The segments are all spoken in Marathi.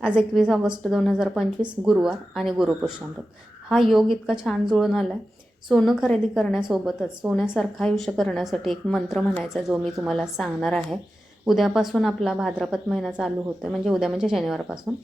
आज एकवीस ऑगस्ट दोन हजार पंचवीस गुरुवार आणि गुरुपुष्यामृत. हा योग इतका छान जुळून आला आहे सोनं खरेदी करण्यासोबतच सोन्यासारखं आयुष्य करण्यासाठी एक मंत्र म्हणायचा जो मी तुम्हाला सांगणार आहे. उद्यापासून आपला भाद्रपद महिना चालू होतो आहे म्हणजे उद्या म्हणजे शनिवारपासून.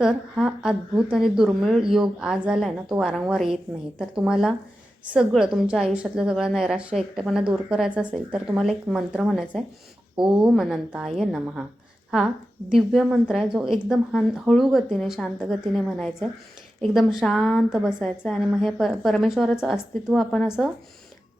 तर हा अद्भुत आणि दुर्मिळ योग आज आला आहे ना तो वारंवार येत नाही. तर तुम्हाला सगळं तुमच्या आयुष्यातलं सगळं नैराश्य एकटेपणा दूर करायचं असेल तर तुम्हाला एक मंत्र म्हणायचा आहे. ओम अनंताय नमहा हा दिव्य मंत्र आहे जो एकदम हन हळू गतीने शांत गतीने म्हणायचा. आहे एकदम शांत बसायचं आहे आणि मग हे प परमेश्वराचं अस्तित्व आपण असं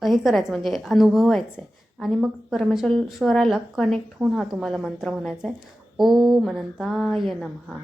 हे करायचं म्हणजे अनुभवायचं. आहे आणि मग परमेश्वराला कनेक्ट होऊन हा तुम्हाला मंत्र म्हणायचा आहे. ओम अनंताय नमहा.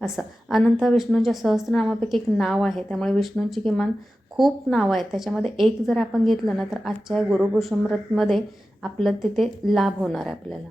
असं. अनंत विष्णूंच्या सहस्त्रनामापैकी एक नाव आहे. त्यामुळे विष्णूंची किमान खूप नावं आहेत. त्याच्यामध्ये एक जर आपण घेतलं ना तर आजच्या गुरुपुषमृतमध्ये आपलं तिथे लाभ होणार आहे आपल्याला.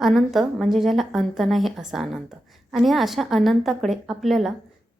अनंत म्हणजे ज्याला अंत नाही असा अनंत. आणि या अशा अनंताकडे आपल्याला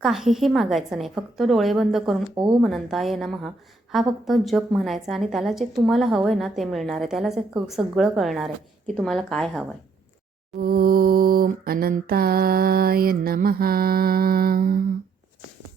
काहीही मागायचं नाही. फक्त डोळे बंद करून ओम अनंताय नमहा हा फक्त जप म्हणायचा आणि त्याला जे तुम्हाला हवं आहे ना ते मिळणार आहे. त्याला जे क- सगळं कळणार आहे की तुम्हाला काय हवं आहे ओम अनंताय नमहा